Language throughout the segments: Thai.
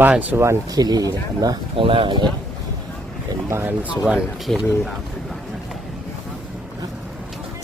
บ้านสุวรรณคีรีนะครับเนาะข้างหน้านี่เป็นบ้านสุวรรณคีรี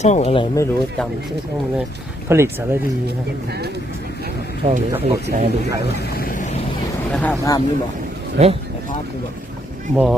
ช่องอะไรไม่รู้จำชื่อช่องมันเลยผลิตสารดีนะครับช่องนี้ผลิตสารดีนะฮะห้ามนี่บอกเฮ้ยภาพนี่บอกหมอ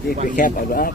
ที่ไปแคบเอาแล้ว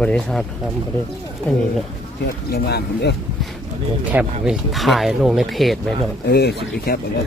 บริษัททำบริษัทไม่มีเลยเทียบงามๆผมเด้อแคปไปถ่ายลงในเพจไว้หน่อยเออสิไปแคบเอาแล้ว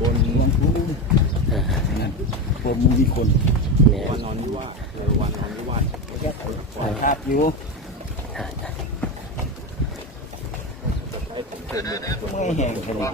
จ้าตำบลลำพูนนั่นผมมีคนเนี่วันนอนนิวาสเออวันนอนนิวาสแคบเอาภาพอยู่ไม่แห้งขนาด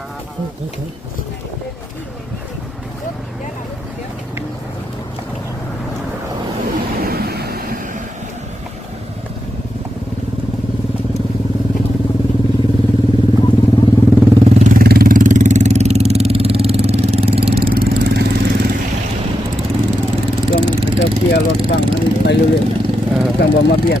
ต้องจะเคลี ยร์รถบังนั้นไปเรื่อยเออๆต้องบอกมาเบียด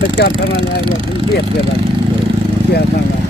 ไปจอดทางนั้นไอ้รถมันเบียดเกินไปเคลียร์ทางนั้น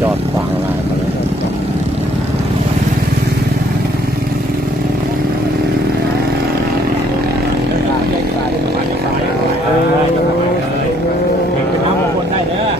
จอดขวางลานกันแล้วครับ เป็นน้ำมงคลได้เด้อ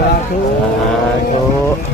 สาธุ สาธุ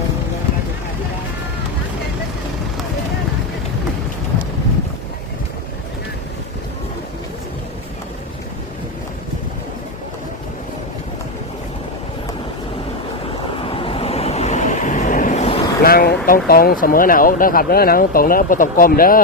นั่งตรงตรงเสมอหน้าอกเด้อครับเด้อนั่งตรงเด้อบ่ต้องก้มเด้อ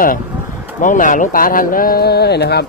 มองหน้าลวงตาท่านเลยนะครับ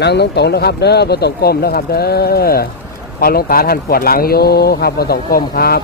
นั่งตรงตรงนะครับ เด้อบ่ต้องก้มนะครับ เด้อพอลวงตาท่านปวดหลังอยู่ครับบ่ต้องก้มครับ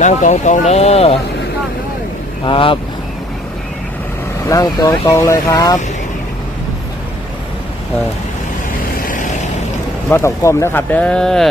นั่งตรงตรงเด้อครับ นั่งตรงตรงเลยครับเออบ่ต้องก้มนะครับ เด้อ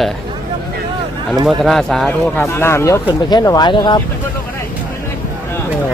อนุโมทนาสาธุครับน้ำยกขึ้นไปแค่นไหวนะครับเออ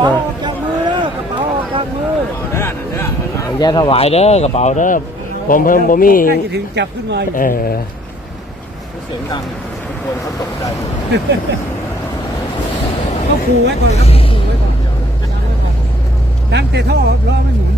เออจากมือแล้วกระเป๋าจากมืออย่าถวายเด้อกระเป๋าเด้อผมเพิ่มบ่มีใกล้จะถึงจับขึ้นมาเออเสียงดังคนเขาตกใจก็ขู่ไว้ก่อนครับขู่ไว้ก่อนดังแต่ท่อล้อไม่หมุน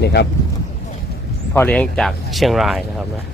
นี่ครับพ่อเลี้ยงจากเชียงรายนะครับนะ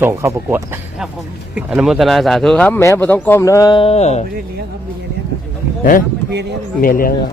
ส่งเข้าประกวดครับผมอนุโมทนาสาธุครับ แม่บ่ต้องก้มเด้อไม่ได้เลี้ยงครับมีเลี้ยง ครับเอ๊ะมีเลี้ยงเมียเลี้ยงเหรอ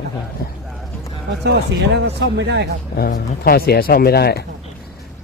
พอโซ่เสียแล้วก็ซ่อมไม่ได้ครับอ่าท่อเสียซ่อมไม่ได้ค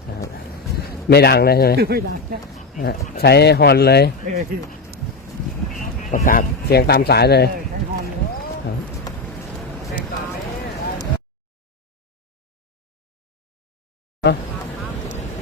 รับไม่ดังนะใช่ไหมไม่ได้นะอะใช้ฮอนเลย เออประกาศเสียงตามสายเลย ใช้ฮอนเลย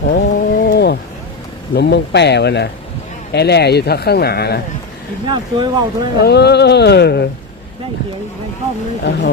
โอ้หนมเมืองแปะวะนะแอ่แร่อยู่ทางข้างหน้านะ กินน้ำช่วยว่าวด้วยเออ ได้เสียงในกล้อโอ้โห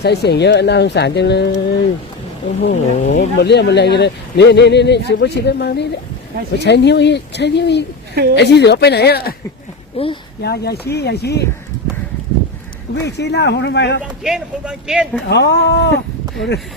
ใช้เสียงเยอะน่าสงสารจังเลย โอ้โหหมดเรี่ยวหมดแรงจังเลย นี่นี่นี่นี่ชิบชิบะมานี่เนี่ยมาใช้นิ้วอีกใช้นิ้วอีกไอ้ที่เหลือไปไหนอะอื้ออย่าอย่าชี้อย่าชี้วิ่งชี้หน้าผมทำไมครับบางเคนคนบางเคนอ๋อ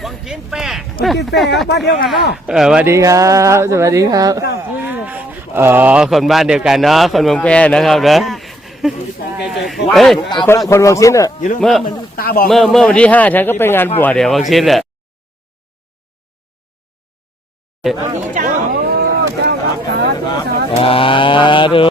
บางเคนแปะมากินแป้งครับบ้านเดียวกันเนาะสวัสดีครับสวัสดีครับอ๋อคนบ้านเดียวกันเนาะคนเมืองแพร่นะครับเนอะ เฮ้ยคนคนวังชิ้นอะเมื่อตาบอกเมื่อเมื่อวันที่ห้าฉันก็ไปงานบวชเดี๋ยววังชิ้นอะอ่าดู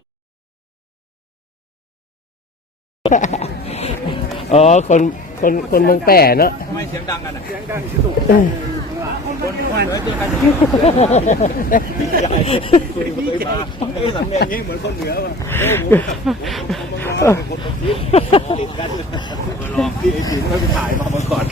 อ๋อคนคนคนเมืองแปะเนอะทำไมเสียงดังกันอะเสียงดังที่สุดคนไม่เจอกันดีใจดีใจเอ้ยสำเนียงนี้เหมือนคนเหนือว่ะ เอ้ยผมผมผมคนติดกันลองที่ไอ้สินไม่ไปถ่ายมาเมื่อก่อน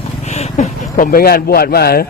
ผมไปงานบวชมานะ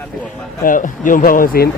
เออโยมพระวังศิลป์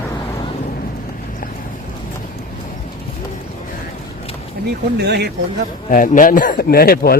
อันนี้คนเหนือเหตุผลครับเออเนื้อเนื้อเหตุผล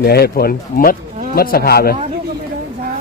เนื้อเหตุผลมัดมัดสภาพเลยสาธุก็ไม่ได้สา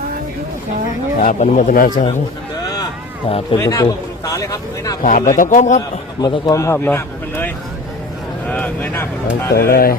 ธุสาครับอนุโมทนาสาธุเด้อครับเป็นเงยเป็นหน้าเป็นผมลูกตาเลยครับเงยหน้าครับบัตรกลมครับบัตรกลมครับเนาะมั นเลยเออเงยหน้าผมตรงเลย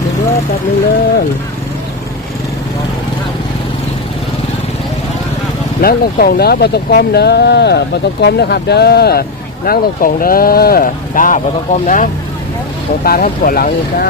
หนึ่งรอบแป๊บนึงเด้อ นั่งตรงๆเด้อบตรงกลมเด้อบตรงกลมนะครับ เด้อนั่งตรงๆเด้อจ้าบตรงกลมนะตรงตาท่านปวดหลังนี่จ้า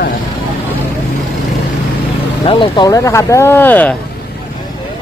นั่งตรงๆเลยนะครับ เด้อ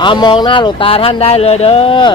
เอามองหน้าหลวงตาท่านได้เลยเด้อ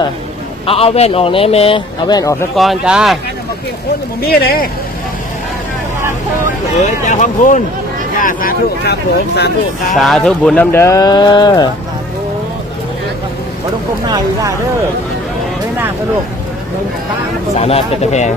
เอาเอาแว่นออกแน่เมเอาแว่นออกซะก่อนจ้าผมมีเลยเออจ้าของคุณจ้าสาธุครับผมสาธุครับสาธุบุญน้ำเด้อ ขอต้องก้มหน้าอยู่ได้เด้อเงยหน้าก็ลูกสานาเป็นตะแพง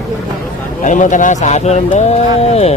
ไอ้มรนาสาธุนำเด้อ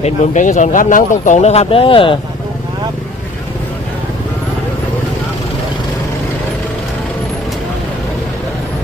เป็นบุญเป็นกุศลครับนั่งตรงๆนะครับเด้อ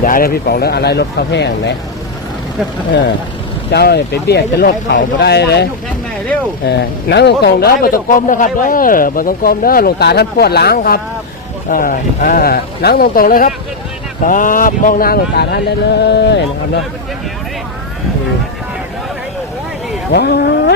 อย่าเลยพี่ป๋องแล้วอะไรรถเขาแพงเลยเจ้าเป็นเบี้ยจะลดเขาก็ได้เลยนั่งตรงๆเด้อบนตรงกลมนะครับเด้อบนตรงกลมเด้อหลวงตาท่านปวดหลังครับ อ่าอ่านั่งตรงๆเลยครับครับมองหน้าหลวงตาท่านได้เลยนะครับเนาะอืมว้า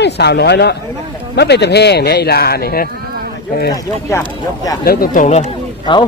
ยสาวน้อยเนาะมันเป็นตะเพงเนี่ยอีลาเนี่ยฮะเออยกจ้ะยกจ้ะเดินตรงๆเลยเอา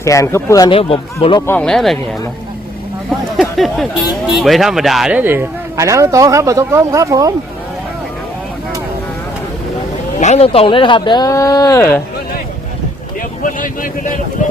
แขนเขาเปื้อนเท่าบบบบลบอ่องแล้วเลยแขนเนาะไม่ธรรมดาเด้อดิอันนั้นตรงๆครับบนตรงกลมครับผมนั่งตรงๆเลยนะครับ เด้อ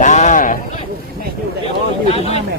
จ้าอยู่ที่ห้าแม่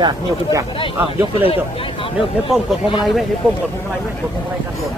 จ้ะนิ้วขึ้นจ้าอะยกไปเลยจ้ะนิ้วนิ้วโป้งกดพวงมาลัยไว้นิ้วโป้งกดพวงมาลัยไว้กดพวงมาลัยกันหล่น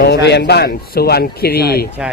โรงเรียนบ้านสุวรรณคีรี ใช่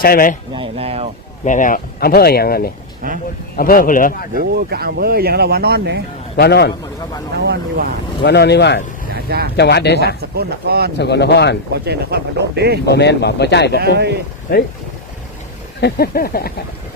ใช่ไหมใหญ่แล้วแม่แม่อำเภออย่างนั้นนี่ ฮะอำเภอเขาเหลือโอ้กะอำเภออย่างเราวานอนเนี่ยวานอนนอนนี่ว่าวานอนนี่ว่าจ้าจ้าจังหวัดเดชะสกลนครสกลนครโปรเจกต์นครพนมดิโมเมนบอกบ่ใจบอกโอ้เอ้ยเฮ้ย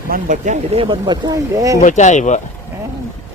มันบ่ใจเด้มันบ่ใจเด้บ่ใจบ่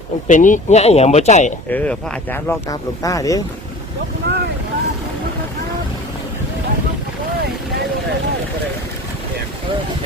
มันเป็นนี่เนี่ยอหย่างบ่ใจเออพระอาจารย์ลองตามหลวงตาดิ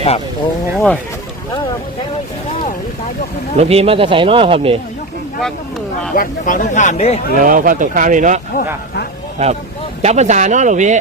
ครับโอ้ หลวงพี่มาจะใส่น้อครับนี่วัดฝั่งตรงข้ามดิเนาะความตกข้ามนี่เนาะจ้ะครับจับพรรษาเนาะหลวงพี่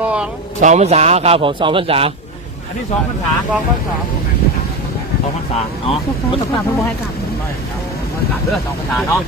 กองสองพรรษาครับผมสองพรรษาอันนี้สองพรรษากองพรรษาสองพรรษาอ๋อมันต้องการเพิ่มให้กลับพรรษาเด้อสองพรรษาเนาะ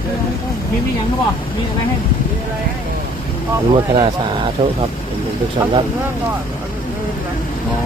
มีมีอย่างเขาบอกมีอะไรให้อนุโมทนาสาธุครับเป็นบุญกุศลครับอ๋อ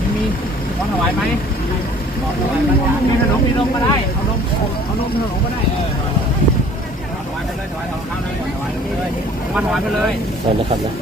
มีมีขอถวายไหมขอถวายไหม มีขนมมีนมก็ได้เอานมเอานมขนมก็ได้เออถวายไปเลยถวายของข้าวเลยถวายไปเลยมาถวายไปเลยนั่นะครับนะ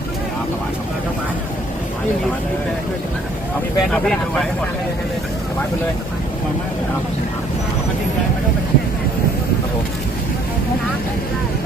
เอามีแบรนด์เอาพี่ถวายหมดเลยถวายไปเลยเอามันจริงใจไม่ต้องเป็นครับผม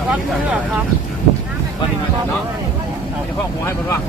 ก็นี่ครับก็นี่มาเนาะเอาเฉพาะหัวให้ผมว่า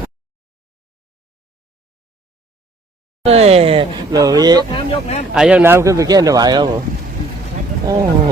เฮ้ย หลวงพี่น้ำยกน้อายกน้ำขึ้นไปเก้นถวายครับผมโอ้โห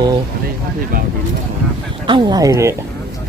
อะไรเนี่ย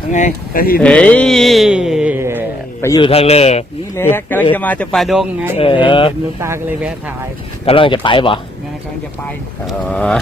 ำไงกะทิเฮ้ยไปอยู่ทางเลยนี่แหละกำลังจะมาจะปลาดงไงเออเห็นหลวงตาก็เลยแวะถ่ายกำลังจะไปบ่ไงกำลังจะไปอ๋อ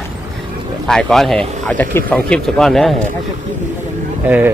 ถ่ายก้อนเหรอเอาจากคลิปของคลิปสักก้อนนะถ้าจะคิดถึงก็จะมีเออ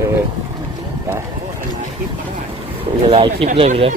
นะมีหลายคลิปเลยไปเลย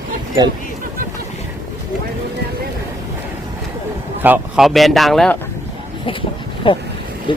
เดี๋ยวเขาเขาแบรนด์ดังแล้ว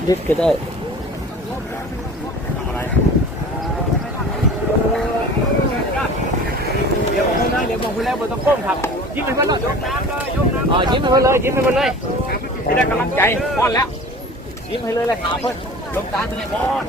นิดๆก็ได้เดี๋ยวผมเลยเดี๋ยวผมคุณแล้วบนต้องก้มครับยิ้มให้มันเลยยกน้ำเลยยกน้ำอ๋อยิ้มให้มันเลยยิ้มให้มันเลยจะได้กำลังใจป้อนแล้ว ยิ้มให้เลยเลยขาเพิ่นลงตาตัวนี้ป้อน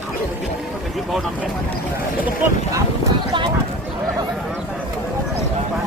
ยิ้มโบนำเป็นจะต้องก้มขาครับเลย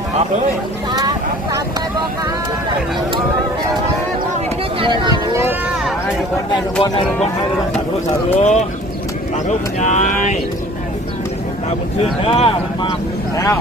ให้ ทุกคนทุกคนให้ทุกคนให้ทุกคนสาธุสาธุสาธุคุณยายตตาบนชื่นนะมาแล้ว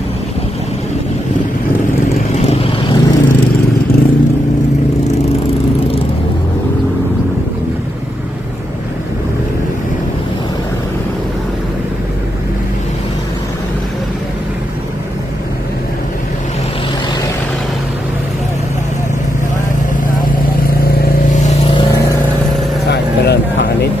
สายเจริญพาณิชย์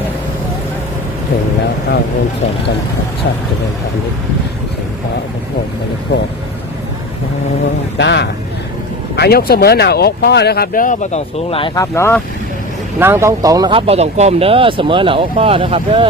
ถึงแล้วห้างหุ้นส่วนจำกัดชาติเจริญพาณิชย์สินค้าอุปโภคบริโภคโอ้จ้า อายกเสมอหน้าอกพ่อนะครับ เด้อบ่ต้องสูงหลายครับเนาะนางต้องตรงนะครับบ่ต้องก้มเด้อเสมอหน้าอกพ่อนะครับ เด้อ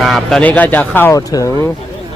ครับตอนนี้ก็จะเข้าถึง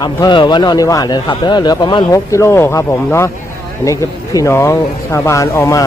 อำเภอวานอนนิวาสเลยครับเด้อเหลือประมาณ 6 กิโลครับผมเนาะอันนี้คือพี่น้องชาวบ้านออกมา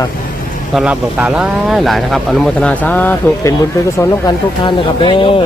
ต้อนรับหลวงตาหลายหลายนะครับ อนุโมทนาสาธุเป็นบุญเป็นกุศลร่วมกันทุกท่านนะครับเด้อ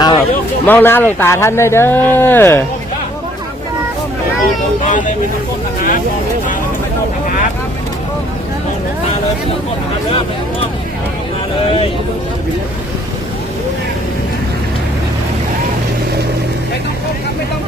เอามองหน้าหลวงตาท่านได้เด้อ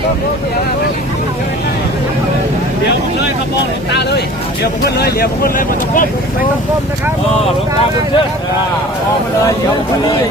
เดี๋ย วผมเลยครับมองหลวงตาเลยเดี๋ยวผมเพื่อนเลยเดี๋ยวผมเพื่อนเลยมันจะก้มไม่ต้องก้มนะครับอ๋อหลวงตาบุญเชื่ออ่ามองมาเลยเดี๋ยวผมเพื่อนเลย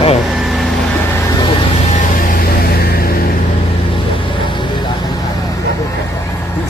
เออ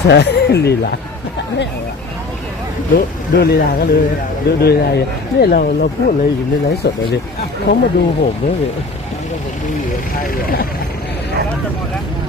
ใช่ลีลา ดูดูลีลาก็เลยดูดูลีลาเนี่ยเราเราพูดเลยอยู่ในไลฟ์สดเลยดิเขามาดูผมด้วยดิ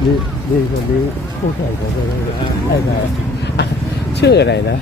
นี่นี่คนนี้ผู้ใหญ่ของเราเลยไอ้ไหนชื่ออะไรนะ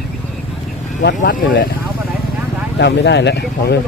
วัดวัดนี่แหละจำไม่ได้แล้วขอเลย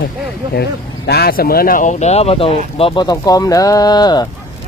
ตาเสมอหน้าอกเด้อบ่ต้องบ่บ่ต้องกลมเด้อ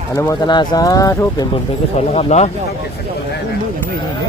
อนุโมทนาสาธุเป็นบุญเป็นกุศลนะครับเนาะ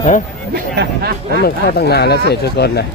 ฮะแล้วมันเข้าตั้งนานแล้วเสียจุกนนะ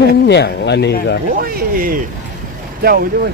มันอย่างอันนี้ก็โอ้ยเจ้าด้วย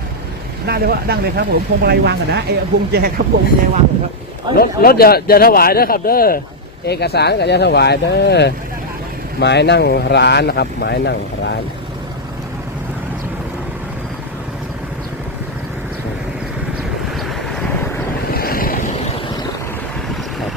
น่าเลยว่าดังเลยครับผมพวงมาลัยวางกันนะไอ้พวงแจครับพวงแจวางกันครับรถรถอย่าอย่าถวายเด้อครับ เด้อเอกสารก็อย่าถวายเด้อหมายนั่งร้านนะครับ หมายนั่งร้าน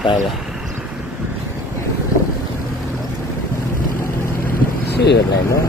เอาไปเลยชื่ออะไรเนาะ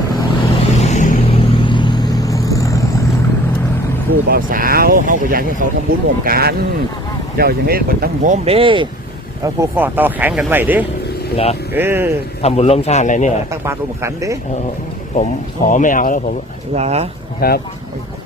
คือบ่าวสาวเขาก็อยากให้เขาทำบุญร่วมกันเจ้าอย่างนี้ก็ต้องโฮมเด้เอาผู้ข้อต่อแข่งกันไว้เด้เหรอเออทำบุญร่วมชาติอะไรเนี่ยตั้งบาตรร่วมขันเด้เออผมขอไม่เอาแล้วผมเหรอครับ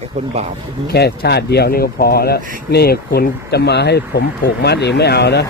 ไอ้คนบาปแค่ชาติเดียวนี่ก็พอแล้ว นี่คุณจะมาให้ผมผูกมัดอีกไม่เอานะ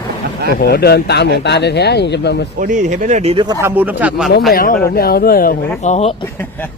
โอ้โหเดินตามหลวงตาแท้ๆยังจะมาโอ้นี่เห็นไหมเนี่ยดีด้วยเขาทำบุญน้ำชาติมาผมไม่เอาผมไม่เอาด้วยผมเอาเถอะ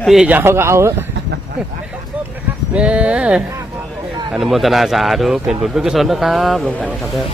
พี่จะเอาก็เอาเถอะแม่อนุโมทนาสาธุเป็นบุญเป็นกุศลนะครับหลวงตาครับเด้อ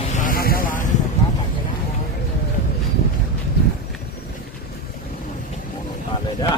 เลยเด้อ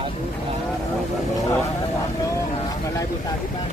นี่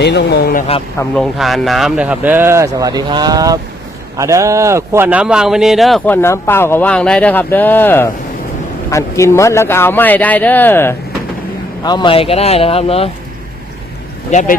นี่ลุงมงนะครับทำโรงทานน้ำเลยครับ เด้อสวัสดีครับอะเด้อขวดน้ำวางไว้นี่เด้อขวดน้ำเปล่าก็วางได้เด้อครับ เด้ออันกินหมดแล้วก็เอาไม่ได้เด้อเอาใหม่ก็ได้นะครับเนาะอย่าไป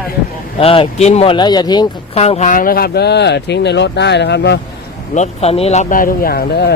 เออกินหมดแล้วอย่าทิ้งข้างทางนะครับ เด้อทิ้งในรถได้นะครับเนาะรถคันนี้รับได้ทุกอย่างเด้อ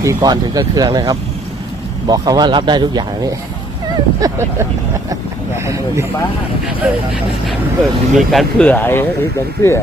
พี่กรถึงก็เครื่องนะครับ บอกคำว่ารับได้ทุกอย่างนี่ มีการเผื่อไอ้มีการเผื่อ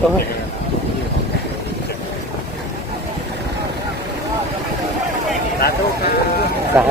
โอ้ยสาธุครับสา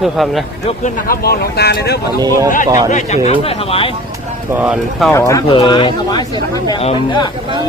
ธุครับนะยกขึ้นนะครับมองหลวงตาเลยเด้ออันนี้ก่อนถึงถวายก่อนเข้าอำเภอถวายเสร็จแล้วครับอ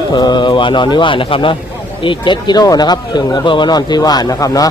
ำเภอวานอนนิวาสนะครับเนาะ อีกเจ็ดกิโลนะครับ ถึงอำเภอวานอนนิวาสนะครับเนาะ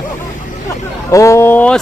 โอ้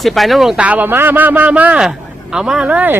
สิไปน้ำหลวงตาบ่มามามามาเอามาเลย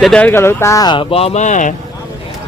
จะเดินกับหลวงตาบอมา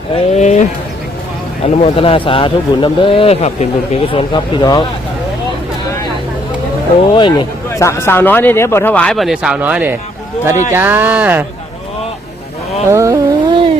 เอออนุโมทนาสาธุบุญนำเด้อครับเป็นบุญเป็นกุศลครับพี่น้องโอ้ยนี่สาวน้อยนี่เนี่ยบทถวายบ่เนี่ยสาวน้อยเนี่ยสวัสดีจ้าเอ้ย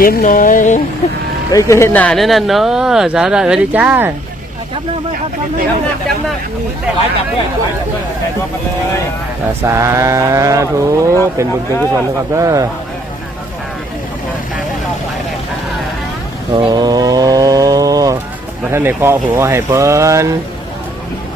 ยิ้มหน่อยไปก็เห็นหน้าแนั่นน่ะเนาะสาวน้อยสวัสดีจ้าจับหน้าไหมครับจับหน้าจับหน้าถวายจับด้วยถวายจับด้วยส่ตัวกันเลยอ่าสาธุเป็นบุญเป็นกุศลนะครับเด้อโอ้มาท่านในเคาะหัวให้เพิ่น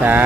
จ้า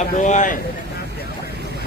รับด้วยรับด้ว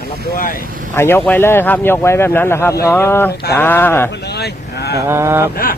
ยรับด้วยอะยกไว้เลยครับ ยกไว้แบบนั้นนะครับเนาะจ้าขึ้นเลยครับนะ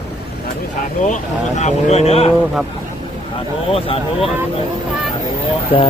สาธุสาธุสาสาธุธุด้วยเด้อครับสาธุสาธุสาธุจ้า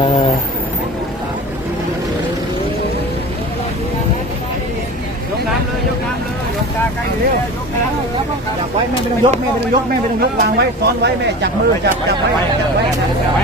ยกน้ำเลยยกน้ำเลยยกตาใกล้เร็วยกน้ำจับไว้แม่ไม่ต้องยกแม่ไม่ต้องยกแม่ไม่ต้องยกวางไว้ซ้อนไว้แม่จับมือจับจับไว้จับไว้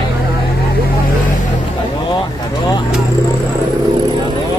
สาธุสาธุ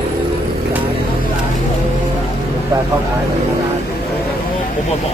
ตาเขาขายผมบอกบอก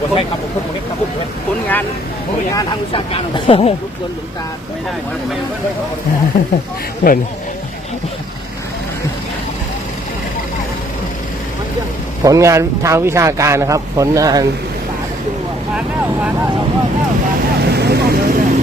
ผมใช่ครับผมพูดผมเล็กครับผมผลงานผลงานทางวิชาการของผมรบกวนหลวงตาไม่ได้ไม่ได้เชิญผลงานทางวิชาการนะครับ ผลงานเ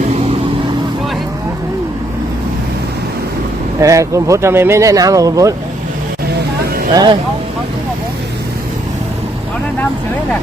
ออคุณพุทธทำไมไม่แนะนำอะคุณพุทธเออเขาแนะนำเฉยแหละ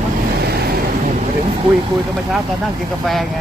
ถึงคุยคุยกันเมื่อเช้าตอนนั่งกินกาแฟไง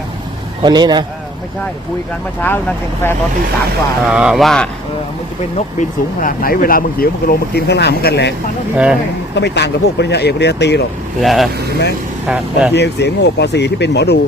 คนนี้นะเออไม่ใช่คุยกันเมื่อเช้านั่งกินกาแฟตอนตีสามกว่าอ่าว่าเออมันจะเป็นนกบินสูงขนาดไหนเวลามึงหิวมึงก็ลงมากินข้างล่างเหมือนกันแหละเออก็ไม่ต่างกับพวกปริญญาเอกปริญญาตรีหรอกเหรอใช่ไหมครับเอบางอทีเสียงโง่ป .4 ที่เป็นหมอดู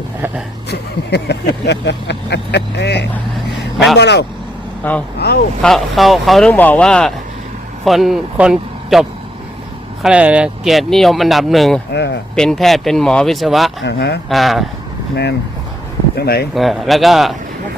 แม่นบอเรา เอาเอ้าเขาเขาเขาต้องบอกว่า คนคนจบเขาเรียกอะไรนะเกียรตินิยมอันดับหนึ่ง เออเป็นแพทย์เป็นหมอวิศวะ อ่าฮะอ่าแมนจังไหนอ่าแล้วก็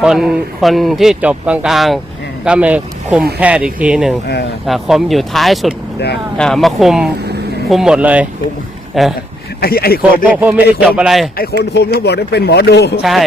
คนคนที่จบกลางอืมๆ ก็มาคุมแพทย์อีกทีหนึ่งเอออ่าคมอยู่ท้ายสุดจ้ะอ่ามาคุมคุมหมดเลยคุมเออ ไอ้ไอ้พวกพวกพวกไม่ได้จบอะไร ไอ้คนคุมต้องบอกว่าเป็นหมอดู ใช่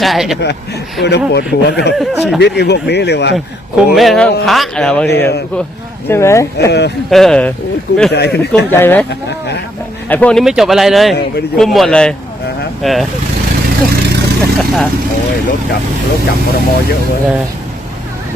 ใช่เออต้องปวดหัวกับชีวิตไอ้พวกนี้เลยว่ะคุมแม่ทั้งพระนะบางทีเออใช่ไหมเออเออโอ้ยกุ้มใจกุ้มใจไหมไอ้พวกนี้ไม่จบอะไรเลยเออไม่ได้จบคุมหมดเลยอ่าฮะเออโอ้ยรถกลับรถกลับพรมเยอะเว้ยเออ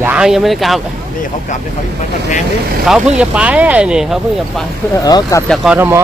ยังยังไม่ได้กลับ นี่เขากลับเนี่ยเขามันกระแทงนี่เขาเพิ่งจะไปไอ้นี่เขาเพิ่งจะไปเออกลับจากกทม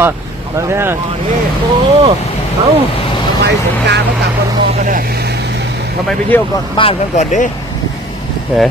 ตอนนี้อ๋อนี่โอ้เอ้าทำไม สงกรารเขากลับพรมกันเนี่ยทำไมไปเที่ยวก่อนบ้านกันก่อนดิเออ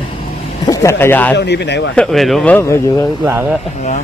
จักรยานเที่ยวนี้ไปไหนวะไม่รู้เมื่อมาอยู่ข้างหลังอะเหรอ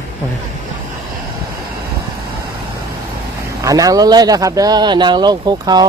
อ่านางลงเลยนะครับ เด้อนางลงคุกเขา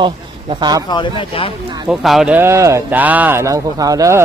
นะครับคอเลยแม่จ๋าพวกเขาเด้อจ้านางพวกเขาเด้อ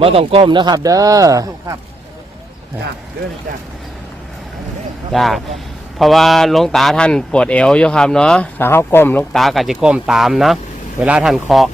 บ่ต้องก้มนะครับ เด้อถูกครับจ้าเดินจ้าจ้า เพราะว่าลงตาท่านปวดเอวอยู่ครับเนาะถ้าเฮาก้มลงตาก็จะก้มตามนะเวลาท่านเคาะ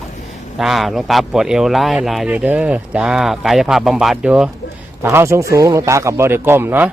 จ้าลงตาปวดเอวหลายลายอยู่เด้อจ้ากายภาพบำบัดอยู่ถ้าเฮาสูงสูงๆลงตากับบ่ได้ก้มเนาะ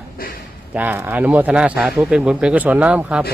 จ้าอนุโมทนาสาธุเป็นบุญเป็นกุศลน้ำครับผ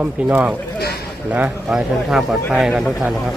มพี่น้องนะขอให้ท่านท่าปลอดภัยกันทุกท่านนะครับ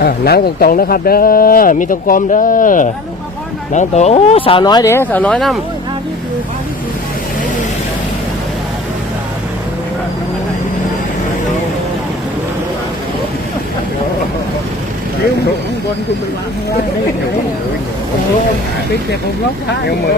อะนั่งตรงๆนะครับ เด้อ มีตรงกลมเด้อนั่งตรงโอ้สาวน้อยเด้สาวน้อยน้ำยืมข้างบนคุณไปวางข้างล่างได้ยังไงโอ้โหปิดแต่ผมล็อกขานิ้วมือ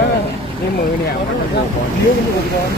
ที่มือเนี่ยมันจะบอลนิ้วมือบอล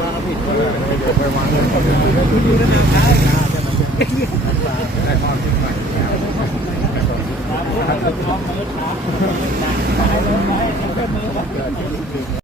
วาผิดเลยเดี๋ยวไปวางคุณอยู่ในน้ำท้ายได้ความคิดใหม่